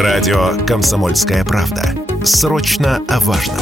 Радио «Комсомольская правда». Срочно о важном.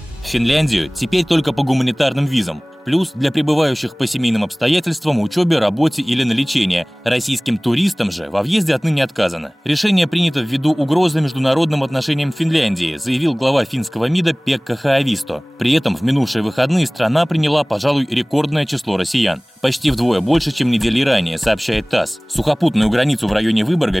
Финляндию теперь только по гуманитарным визам плюс для прибывающих по семейным обстоятельствам, учебе, работе или на лечение. Российским туристам же во въезде отныне отказано. Решение принято ввиду угрозы международным отношениям Финляндии, заявил глава финского МИДа Пекка Хаависто. При этом в минувшие выходные страна приняла, пожалуй, рекордное число россиян. Почти вдвое больше, чем недели ранее, сообщает ТАСС. Сухопутную границу в районе Выборга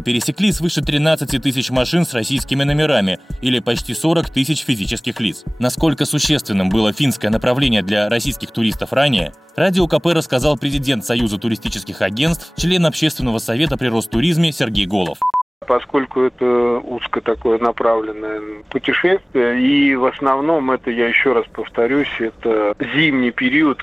пересекли свыше 13 тысяч машин с российскими номерами или почти 40 тысяч физических лиц. Насколько существенным было финское направление для российских туристов журналистов ранее, Радио КП рассказал президент Союза туристических агентств, член Общественного совета при Ростуризме Сергей Голов поскольку это узко такое направленное путешествие, и в основном это, я еще раз повторюсь, это зимний период,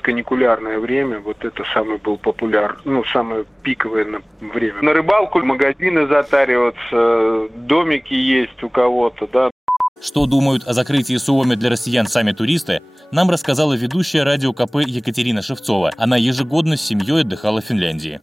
каникулярное время, вот это самый был популяр, ну, самое пиковое время. На рыбалку магазины затариваться, домики есть у кого-то, да, что думают о закрытии Суоми для россиян сами туристы, нам рассказала ведущая радио КП Екатерина Шевцова. Она ежегодно с семьей отдыхала в Финляндии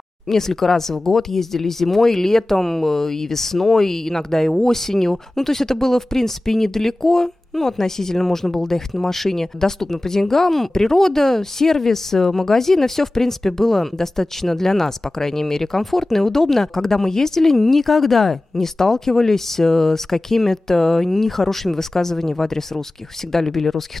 несколько раз в год ездили зимой, летом э, и весной, иногда и осенью. Ну, то есть это было, в принципе, недалеко, ну, относительно можно было доехать на машине, доступно по деньгам, природа, сервис, э, магазины, все, в принципе, было достаточно для нас, по крайней мере, комфортно и удобно. Когда мы ездили, никогда не сталкивались э, с какими-то нехорошими высказываниями в адрес русских. Всегда любили русских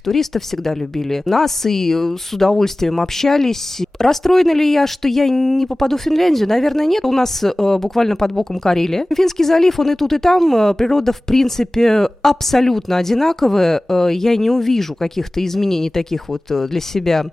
туристов, всегда любили нас и э, с удовольствием общались. Расстроена ли я, что я не попаду в Финляндию? Наверное, нет. У нас буквально под боком Карелия. Финский залив, он и тут, и там. Природа, в принципе, абсолютно одинаковая э, я не увижу каких-то изменений таких вот э, для себя.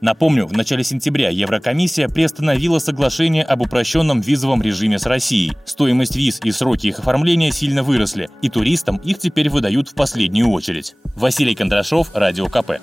Напомню, в начале сентября Еврокомиссия приостановила соглашение об упрощенном визовом режиме с Россией. Стоимость виз и сроки их оформления сильно выросли, и туристам их теперь выдают в последнюю очередь. Василий Кондрашов, Радио КП.